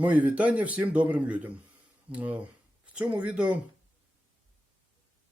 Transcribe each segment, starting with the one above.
Мої вітання всім добрим людям. Е, В цьому відео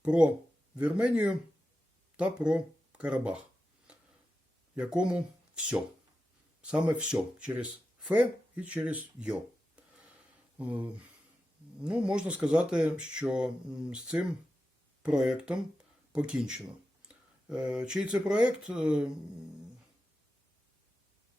про Вірменію та про Карабах, якому все. Саме все через Фе і через Йо. Е, Ну, можна сказати, що з цим проєктом покінчено. Е, Чий це проєкт?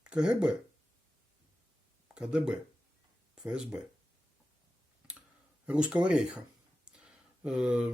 КГБ. КДБ. ФСБ. Руського рейха. Е,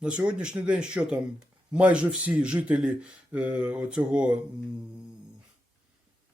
На сьогоднішній день що там? Майже всі жителі е, оцього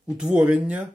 утворення,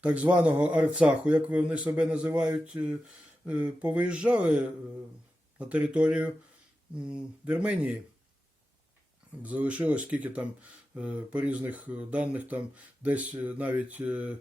так званого Арцаху, як вони себе називають, е, е, повиїжджали на територію Вірменії. Залишилось скільки там по різних даних, там десь е, навіть е,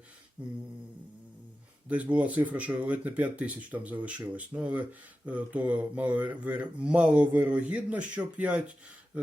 десь була цифра, що ледь не 5 тисяч там залишилось. Ну, але е, то маловир- маловирогідно, що 5, е,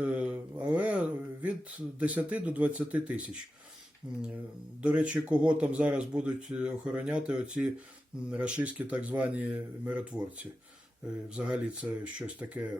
але від 10 до 20 тисяч. До речі, кого там зараз будуть е, охороняти оці рашистські так звані миротворці. Е, Взагалі це щось таке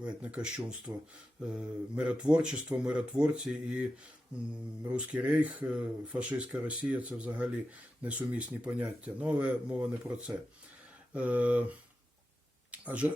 ледь кощунство. Е, Миротворчество, миротворці і Руський рейх, е, фашистська Росія це взагалі несумісні поняття. Ну, але мова не про це.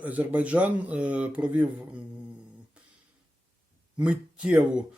Азербайджан провів миттєву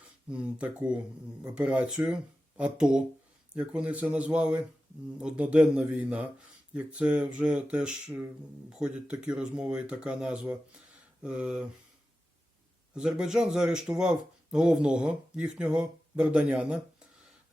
таку операцію АТО, як вони це назвали, одноденна війна, як це вже теж е, ходять такі розмови і така назва. Е, Азербайджан заарештував головного їхнього Берданяна,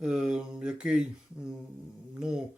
е, який ну,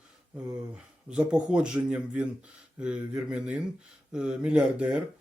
за походженням він вірмянин, мільярдер.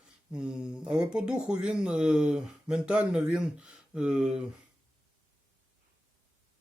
Але по духу він ментально він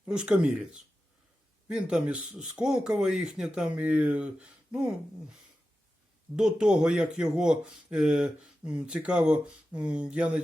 рускомірець. Він там із Сколково їхнє, там і ну, до того, як його е, цікаво, я не,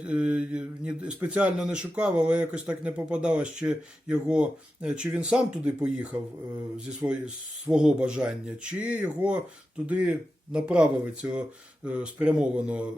е, спеціально не шукав, але якось так не попадалось, чи його, е, чи він сам туди поїхав е, зі свої, свого бажання, чи його туди направили цього е, спрямовано.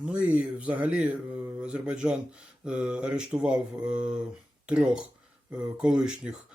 Ну і взагалі е, Азербайджан е, арештував е, трьох е, колишніх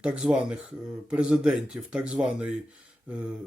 так званих е, президентів так званої е,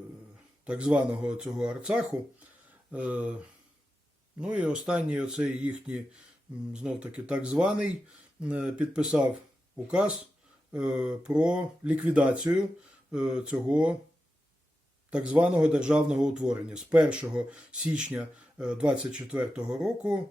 так званого цього Арцаху. Е, Ну і останній оцей їхній, знов таки, так званий, підписав указ про ліквідацію цього так званого державного утворення з 1 січня 24 року,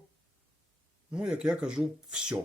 ну, як я кажу, все.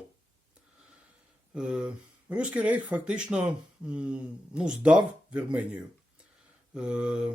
Руський рейх фактично ну, здав Вірменію. Е,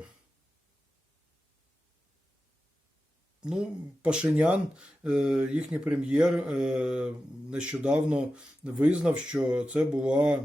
Ну, Пашинян, е, їхній прем'єр, е, нещодавно визнав, що це була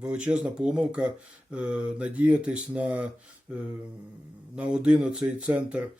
величезна помилка надіятись на, на один оцей центр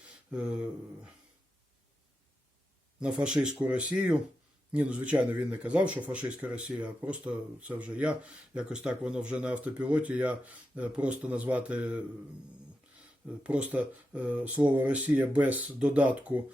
на фашистську Росію. Ні, ну звичайно, він не казав, що фашистська Росія, а просто це вже я. Якось так воно вже на автопілоті. Я е, просто назвати е, просто е, слово Росія без додатку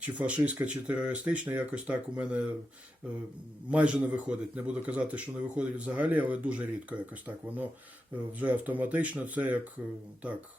чи фашистська, чи терористична, якось так у мене майже не виходить. Не буду казати, що не виходить взагалі, але дуже рідко якось так. Воно вже автоматично, це як так.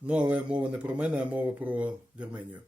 Ну, але мова не про мене, а мова про Вірменію.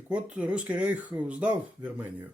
Так от, Руський рейх здав Вірменію.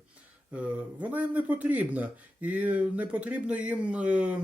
Е, Вона їм не потрібна. І не потрібно їм е,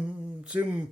цим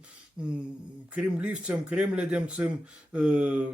кремлівцям, кремлядям, цим е,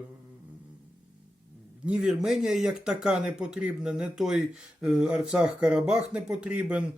ні Вірменія як така не потрібна, не той Арцах Карабах не потрібен.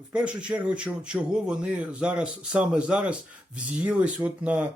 В першу чергу, чого вони зараз, саме зараз вз'їлись от на,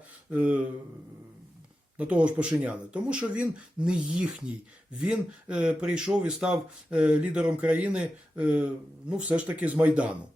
на того ж Пашиняна. Тому що він не їхній. Він е, прийшов і став е, лідером країни, е, ну, все ж таки з Майдану.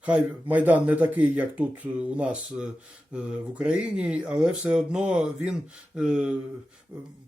Хай Майдан не такий, як тут е, у нас е, е, в Україні, але все одно він е,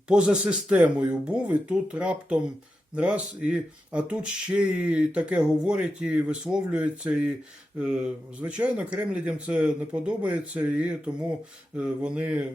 поза системою був, і тут раптом Раз, і, а тут ще і таке говорять і висловлюється. І, е, звичайно, кремлядям це не подобається, і тому е, вони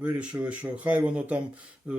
вирішили, що хай воно там, е,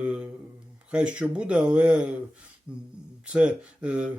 хай що буде, але це. Е,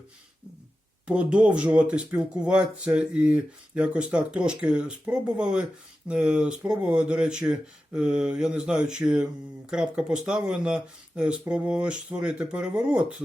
продовжувати спілкуватися і якось так трошки спробували. Е, Спробували, до речі, е, я не знаю, чи крапка поставлена, е, спробували створити переворот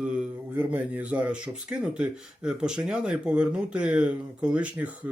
у Вірменії зараз, щоб скинути Пашиняна і повернути колишніх,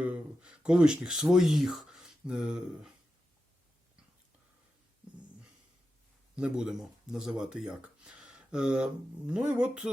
колишніх своїх. Не будемо називати як. Ну і от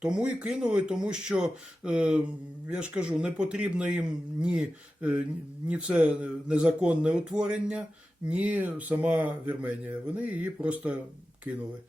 тому і кинули, тому що, е, я ж кажу, не потрібно їм ні, е, ні це незаконне утворення, ні сама Вірменія. Вони її просто кинули.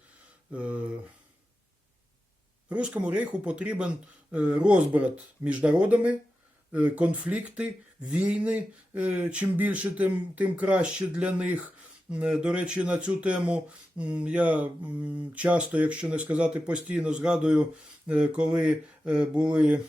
Е, Руському рейху потрібен розбрат між народами, конфлікти, війни. Чим більше, тим, тим краще для них. Е, До речі, на цю тему я часто, якщо не сказати постійно, згадую, е, коли е, були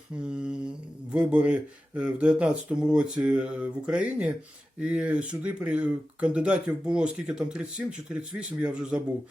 вибори в 2019 році в Україні, і сюди при кандидатів було скільки там 37 чи 38, я вже забув.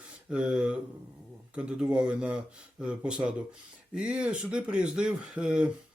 Кандидували на посаду. І сюди приїздив,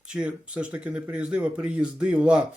чи все ж таки не приїздив, а приїздила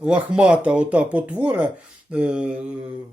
лахмата ота потвора е,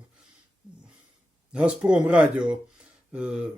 Газпром Радіо, е,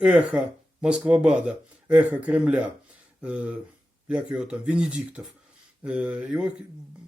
Ехо Москвабада, Ехо Кремля, е, як його там. Е, от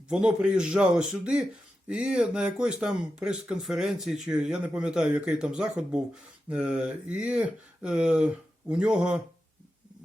воно приїжджало сюди, і на якоїсь там прес-конференції, чи я не пам'ятаю, який там заход був, е, і е, у нього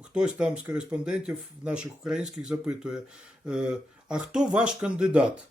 хтось там з кореспондентів наших українських запитує: е, а хто ваш кандидат?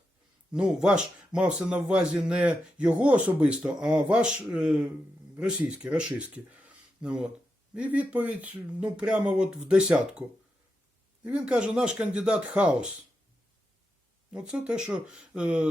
Ну, ваш мався на увазі не його особисто, а ваш е, російський, рашистський. Ну, от. І відповідь ну, прямо от в десятку. І він каже: наш кандидат хаос. Оце те, що е,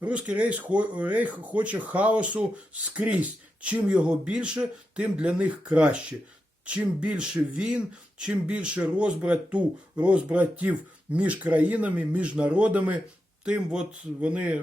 Руський рейх, рейх хоче хаосу скрізь. Чим його більше, тим для них краще. Чим більше він, чим більше розбрату, розбратів між країнами, між народами, тим от вони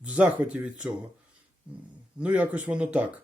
в захваті від цього. Ну, якось воно так.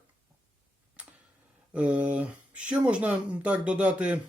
Е, ще можна так додати,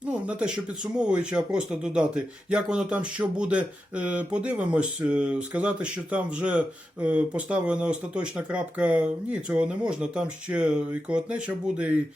ну, не те, що підсумовуючи, а просто додати, як воно там що буде, е, подивимось. Е, Сказати, що там вже е, поставлена остаточна крапка, ні, цього не можна. Там ще і колотнеча буде, і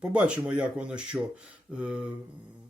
побачимо, як воно що.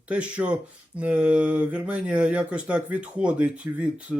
Те, що е, Вірменія якось так відходить від е,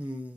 м,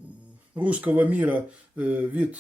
руського міра, е, від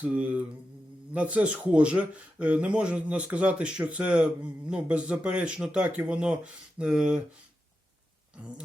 на це схоже. Не можна сказати, що це ну, беззаперечно так і воно.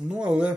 Ну, але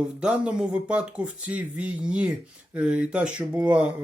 в даному випадку в цій війні, і та, що була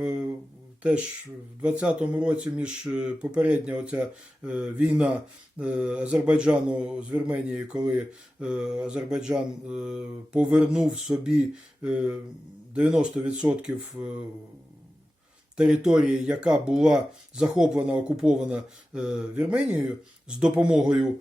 теж в 20-му році між е, попередня оця е, війна е, Азербайджану з Вірменією, коли Азербайджан повернув собі е, 90% е, території, яка була захоплена, окупована Вірменією з допомогою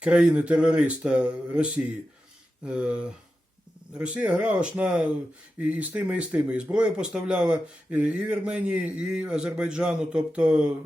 країни-терориста Росії. Росія грала ж на і, і з тими, і з тими. І зброю поставляла і, і Вірменії, і Азербайджану. Тобто,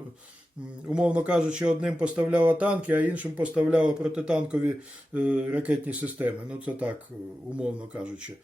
умовно кажучи, одним поставляла танки, а іншим поставляла протитанкові е, ракетні системи. Ну, це так, умовно кажучи.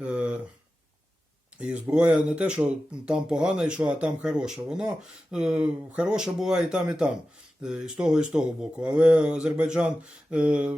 Е, і зброя не те, що там погана йшла, а там хороша. Воно е, хороша була і там, і там, е, і з того, і з того боку. Але Азербайджан е,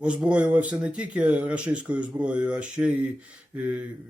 озброювався не тільки рашистською зброєю, а ще і, і,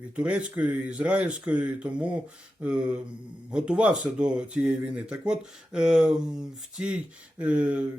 і турецькою, і ізраїльською, і тому е, готувався до цієї війни. Так от е, в тій е,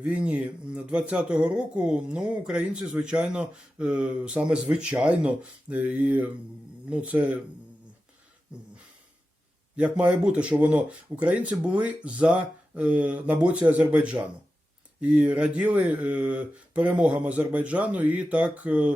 війні 20-го року ну, українці, звичайно, е, саме звичайно, е, і ну, це як має бути, що воно українці були за е, на боці Азербайджану. І раділи е, перемогам Азербайджану, і так е,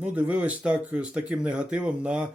ну, дивились так з таким негативом на е,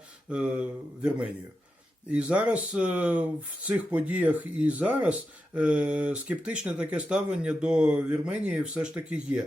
Вірменію. І зараз е, в цих подіях і зараз е, скептичне таке ставлення до Вірменії все ж таки є.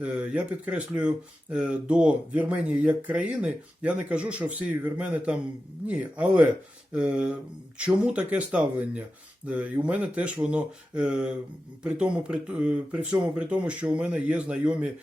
Е, Я підкреслюю е, до Вірменії як країни. Я не кажу, що всі вірмени там ні. Але е, чому таке ставлення? Е, І у мене теж воно е, при тому, при, е, при всьому при тому, що у мене є знайомі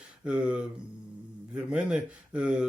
вірмени,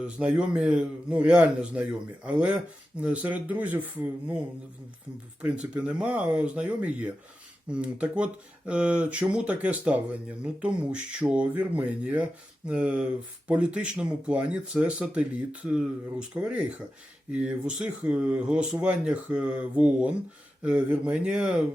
знайомі, ну реально знайомі. Але серед друзів, ну в принципі, нема, а знайомі є. Так от, чому таке ставлення? Ну тому що Вірменія в політичному плані це сателіт Руського рейха. І в усіх голосуваннях в ООН Вірменія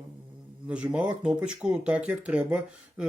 нажимала кнопочку так, як треба е,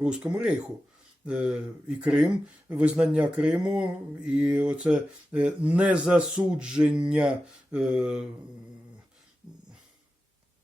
Руському рейху. Е, І Крим, визнання Криму, і оце е, незасудження. е,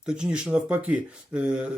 точніше навпаки, е,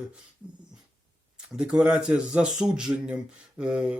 декларація з засудженням е,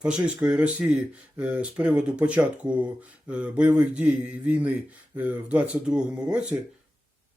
фашистської Росії е, з приводу початку е, бойових дій і війни е, в 22-му році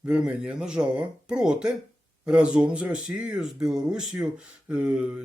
Вірменія нажала проти разом з Росією, з Білорусією, е,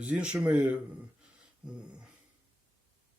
з іншими е,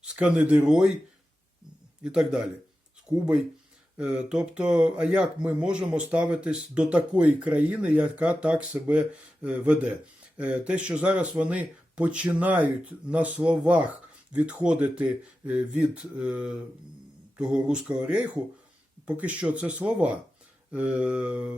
з Канедерой і так далі, з Кубою. Е, Тобто, а як ми можемо ставитись до такої країни, яка так себе веде? Те, що зараз вони починають на словах відходити від того руського рейху, поки що це слова. Е,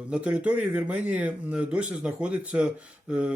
На території Вірменії досі знаходиться е,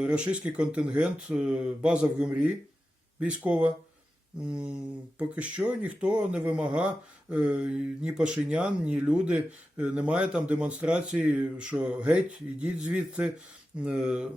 рашистський контингент, е, база в Гюмрі військова. Поки що ніхто не вимагав е, ні пашинян, ні люди. Немає там демонстрації, що геть, ідіть звідти. Е,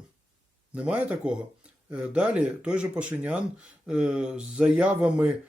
Немає такого. Далі той же Пашинян з заявами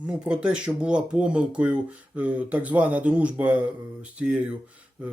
ну, про те, що була помилкою е, так звана дружба е, з тією е,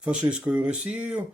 фашистською Росією,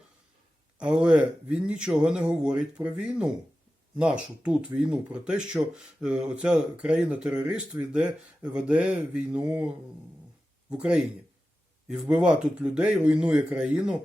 але він нічого не говорить про війну. Нашу тут війну, про те, що оця країна-терорист веде, веде війну в Україні. І вбива тут людей, руйнує країну.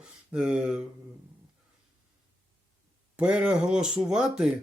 Переголосувати,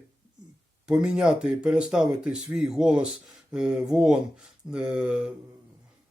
поміняти, переставити свій голос е, в ООН е,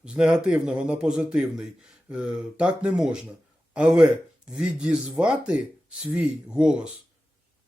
з негативного на позитивний е, так не можна. Але відізвати свій голос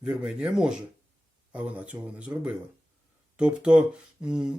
Вірменія може, а вона цього не зробила. Тобто,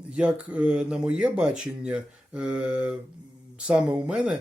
як на моє бачення, саме у мене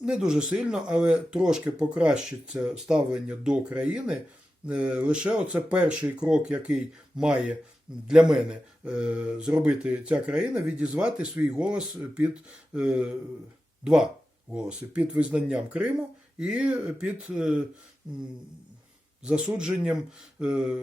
не дуже сильно, але трошки покращиться ставлення до країни. Е, Лише оце перший крок, який має для мене е, зробити ця країна, відізвати свій голос під е, два голоси: під визнанням Криму і під засудженням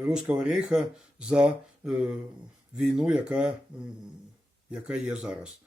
Руського рейха за війну, яка, яка є зараз.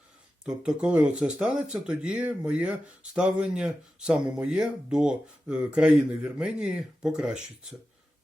Тобто, коли оце станеться, тоді моє ставлення, саме моє, до країни Вірменії покращиться.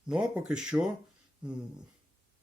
Ну а поки що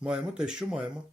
маємо те, що маємо.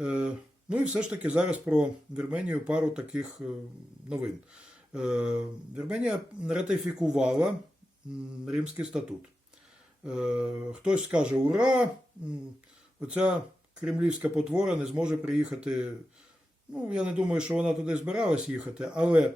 Е, Ну і все ж таки зараз про Вірменію пару таких е, новин. Е, Вірменія ратифікувала Римський статут. Хтось скаже ура! Оця кремлівська потвора не зможе приїхати. Ну, я не думаю, що вона туди збиралась їхати, але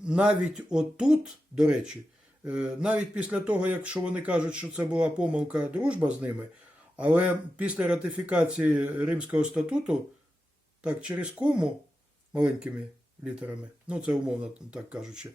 навіть отут, до речі, навіть після того, якщо вони кажуть, що це була помилка дружба з ними, але після ратифікації Римського статуту, так через кому маленькими літерами, ну це умовно так кажучи,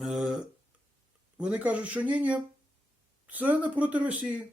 е, вони кажуть, що ні, ні, це не проти Росії,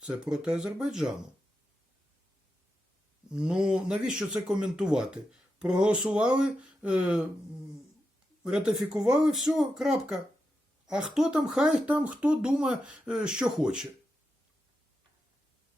це проти Азербайджану. Ну, навіщо це коментувати? Проголосували, е, ратифікували, все, крапка. А хто там, хай там хто думає, е, що хоче.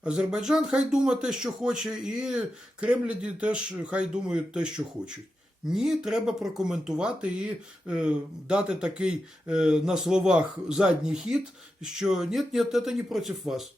Азербайджан хай думає те, що хоче, і Кремляді теж хай думають те, що хочуть. Ні, треба прокоментувати і е, дати такий е, на словах задній хід, що ні, ні, це не проти вас.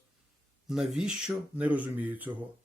Навіщо? Не розумію цього.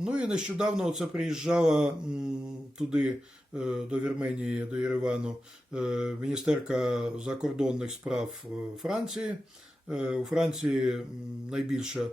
Ну і нещодавно це приїжджала туди, е, до Вірменії, до Єревану, е, міністерка закордонних справ е, Франції. У Франції найбільша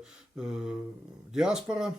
діаспора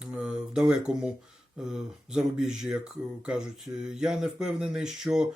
в далекому зарубіжжі, як кажуть. Я не впевнений, що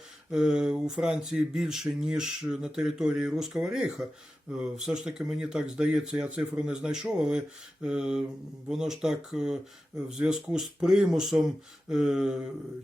у Франції більше, ніж на території Руського Рейха. Е, Все ж таки, мені так здається, я цифру не знайшов, але е, воно ж так е, в зв'язку з примусом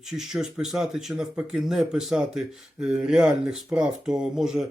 чи щось писати, чи навпаки не писати реальних справ, то може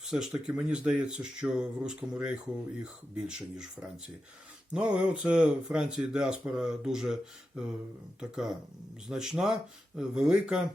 все ж таки мені здається, що в Руському Рейху їх більше, ніж в Франції. Ну, але оце Франції діаспора дуже така значна, велика.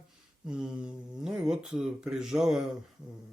Ну і от е, приїжджала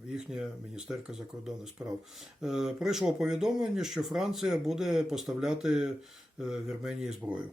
їхня міністерка закордонних справ. Е, Прийшло повідомлення, що Франція буде поставляти Вірменії зброю.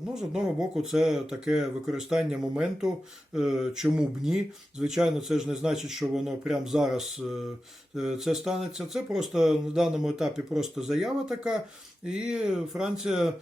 Ну, з одного боку, це таке використання моменту, е, чому б ні. Звичайно, це ж не значить, що воно прямо зараз е, е, це станеться. Це просто на даному етапі просто заява така, і Франція.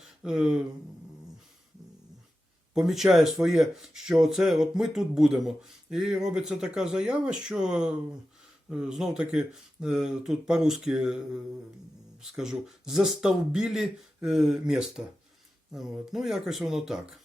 Е, Помічає своє, що це от ми тут будемо. І робиться така заява, що знов таки тут по-русски е, скажу, застовбілі е, місто. От. Ну, якось воно так.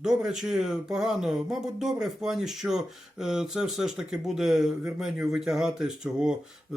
Добре чи погано? Мабуть, добре в плані, що е, це все ж таки буде Вірменію витягати з цього е,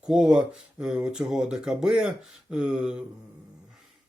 кола, е, оцього АДКБ.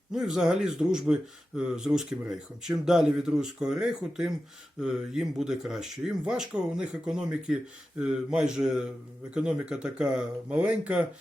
Ну і взагалі з дружби е, з Руським Рейхом. Чим далі від Руського Рейху, тим е, їм буде краще. Їм важко, у них економіки е, майже економіка така маленька,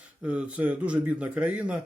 це дуже бідна країна.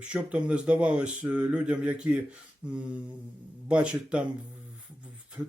Щоб там не здавалось людям, які бачать там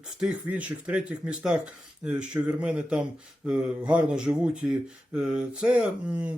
в- тих, в інших, в третіх містах, е, що вірмени там е, гарно живуть. І, е, це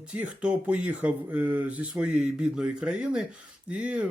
ті, хто поїхав зі своєї бідної країни і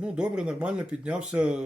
ну, добре, нормально піднявся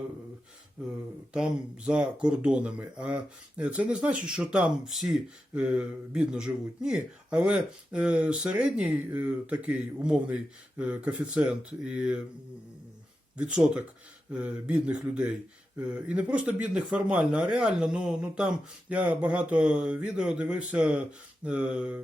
там за кордонами. А це не значить, що там всі бідно живуть. Ні. Але середній такий умовний коефіцієнт і відсоток бідних людей. Е, І не просто бідних формально, а реально. Ну, ну там я багато відео дивився е,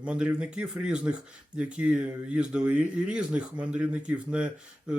мандрівників різних, які їздили, і, різних мандрівників, не е,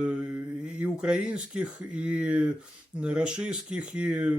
і українських, і рашистських, і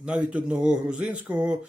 навіть одного грузинського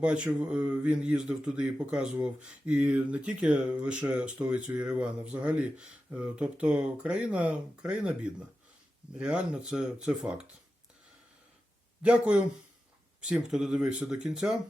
бачив, він їздив туди і показував, і не тільки лише столицю Єревана, взагалі. Тобто країна, країна бідна. Реально, це, це факт. Дякую всім, хто додивився до кінця.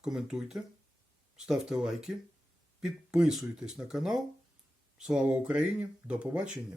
Коментуйте, ставте лайки, підписуйтесь на канал. Слава Україні! До побачення!